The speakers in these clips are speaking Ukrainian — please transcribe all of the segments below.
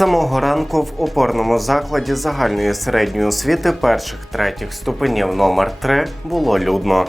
самого ранку в опорному закладі загальної середньої освіти перших третіх ступенів номер 3 було людно.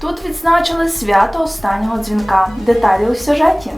Тут відзначили свято останнього дзвінка. Деталі у сюжеті.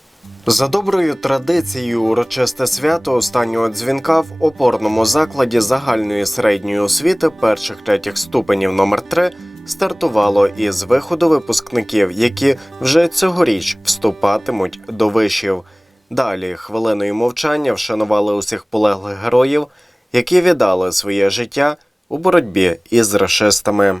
За доброю традицією, урочисте свято останнього дзвінка в опорному закладі загальної середньої освіти перших третіх ступенів номер 3 стартувало із виходу випускників, які вже цьогоріч вступатимуть до вишів. Далі хвилиною мовчання вшанували усіх полеглих героїв, які віддали своє життя у боротьбі із рашистами.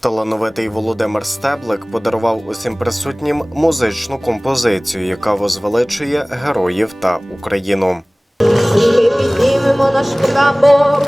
Талановитий Володимир Стеблик подарував усім присутнім музичну композицію, яка возвеличує героїв та Україну. Ми піднімемо наш прапор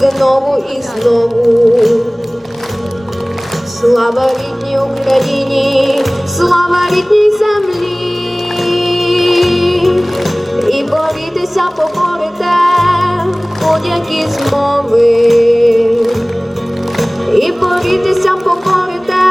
знову і знову. Слава рідній Україні, слава рідній землі. І борітися поборете будь-які змови. І борітися поборете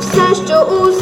все, що у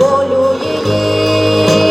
волю її.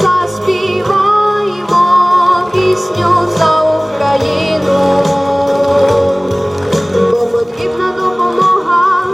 Заспіваємо пісню за Україну, бо потрібна допомога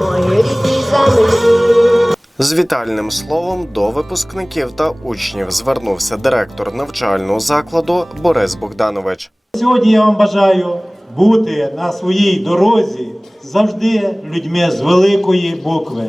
моїй рідній землі. З вітальним словом до випускників та учнів звернувся директор навчального закладу Борис Богданович. Сьогодні я вам бажаю бути на своїй дорозі завжди людьми з великої букви.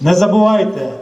Не забувайте,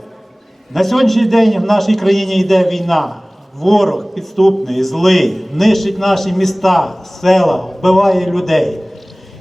на сьогоднішній день в нашій країні йде війна. Ворог підступний, злий, нищить наші міста, села, вбиває людей.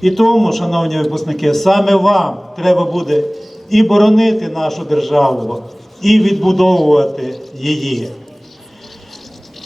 І тому, шановні випускники, саме вам треба буде і боронити нашу державу, і відбудовувати її.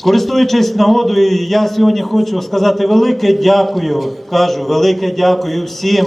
Користуючись нагодою, я сьогодні хочу сказати велике дякую, кажу, велике дякую всім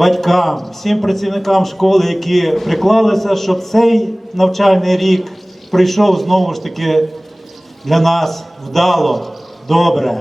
батькам, всім працівникам школи, які приклалися, щоб цей навчальний рік прийшов знову ж таки для нас вдало, добре.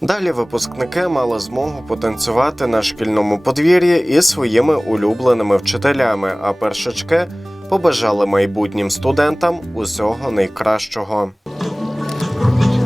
Далі випускники мали змогу потанцювати на шкільному подвір'ї із своїми улюбленими вчителями, а першачки побажали майбутнім студентам усього найкращого.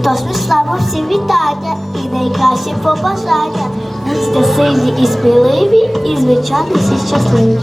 Тож слава всім вітання і найкращі побажання. Будьте сильні і сміливі, і звичайно всі щасливі.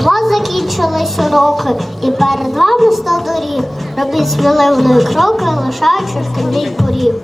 У вас закінчились уроки, і перед вами став доріг. Робіть сміливою кроки, лишаючи шкільний поріг.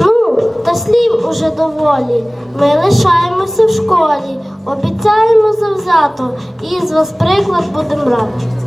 Ну, та слів уже доволі. Ми лишаємося в школі, обіцяємо завзято, і з вас приклад будемо брати.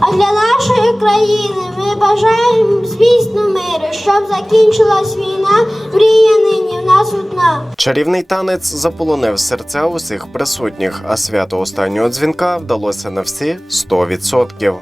А для нашої країни ми бажаємо, звісно, миру, щоб закінчилась війна, мрія нині в нас одна. Чарівний танець заполонив серця усіх присутніх, а свято останнього дзвінка вдалося на всі 100%.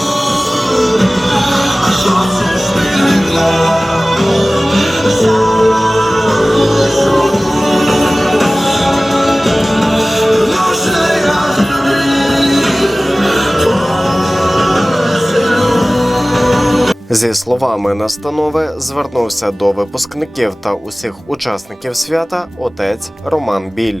Зі словами настанови звернувся до випускників та усіх учасників свята отець Роман Біль.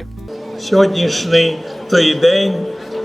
сьогоднішній той день,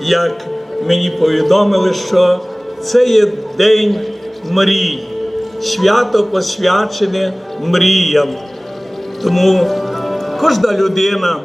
як мені повідомили, що це є день мрій, свято посвячене мріям. Тому кожна людина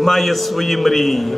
має свої мрії.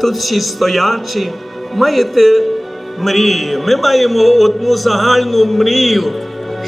Тут всі стоячі маєте мрії. Ми маємо одну загальну мрію,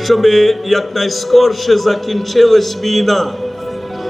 щоб якнайскорше закінчилась війна.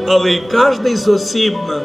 Але і кожний зосібно,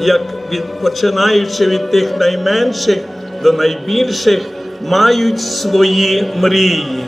як від, починаючи від тих найменших до найбільших, мають свої мрії.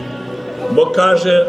Бо каже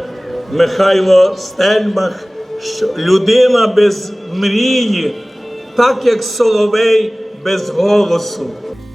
Михайло Стельмах, що людина без мрії так як соловей без голосу.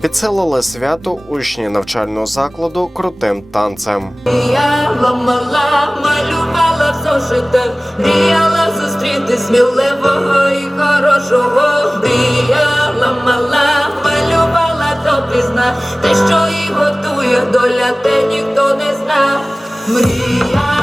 Підсилили свято учні навчального закладу крутим танцем. Мріяла мала, малювала в зошитах, мріяла зустріти сміливого і хорошого. Мріяла мала, малювала до пізна, те, що їй готує доля, те ніхто не знав. Мріяла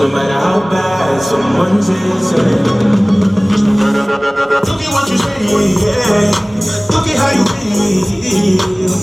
no matter how bad someone says it, look at what you say, yeah. Look at how you feel.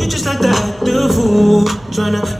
You just like that, the fool, trying to.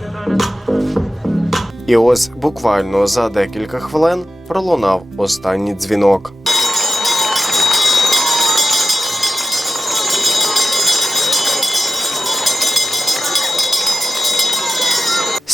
І ось буквально за декілька хвилин пролунав останній дзвінок.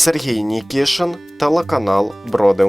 Сергій Нікішин, телеканал Броди.